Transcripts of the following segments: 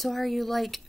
So are you like,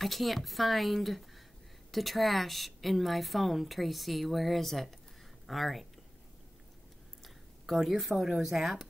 I can't find the trash in my phone, Tracy. Where is it? All right. Go to your Photos app.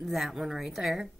That one right there.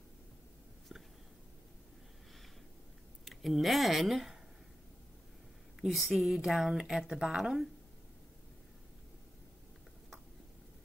And then you see down at the bottom,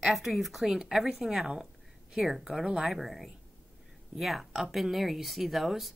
after you've cleaned everything out, here, go to library. Yeah, up in there, you see those?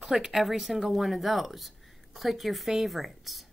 Click every single one of those. Click your favorites.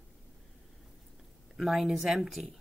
Mine is empty.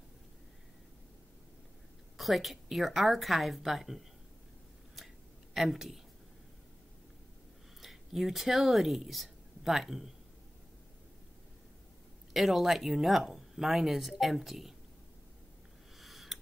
Click your archive button. Empty. Utilities button. It'll let you know. Mine is empty.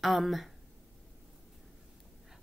Um,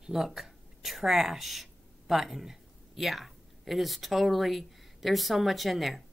look, trash button. Yeah, it is totally, there's so much in there.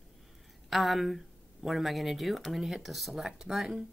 Um, what am I going to do? I'm going to hit the select button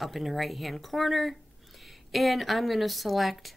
up in the right hand corner and I'm going to select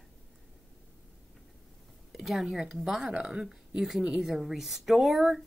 down here at the bottom you can either restore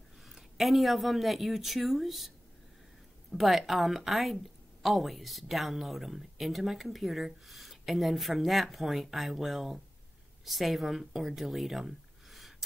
any of them that you choose but um, I always download them into my computer and then from that point I will save them or delete them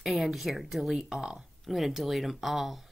and here delete all. I'm going to delete them all.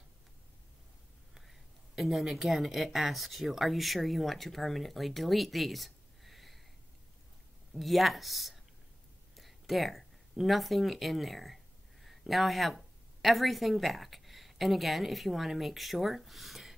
And then again it asks you are you sure you want to permanently delete these? Yes. There. Nothing in there. Now I have everything back. And again if you want to make sure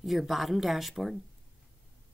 your bottom dashboard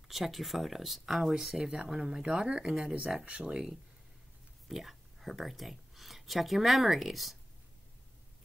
check your photos. I always save that one on my daughter and that is actually yeah her birthday check your memories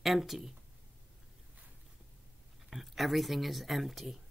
empty everything is empty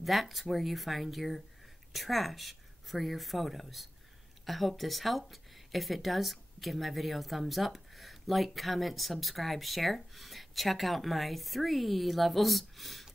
that's where you find your trash for your photos. I hope this helped. If it does, give my video a thumbs up. Like, comment, subscribe, share. Check out my three levels,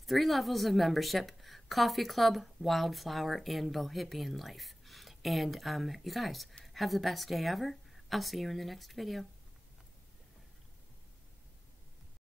three levels of membership. Coffee Club, Wildflower, and Bohippian Life. And um, you guys, have the best day ever. I'll see you in the next video.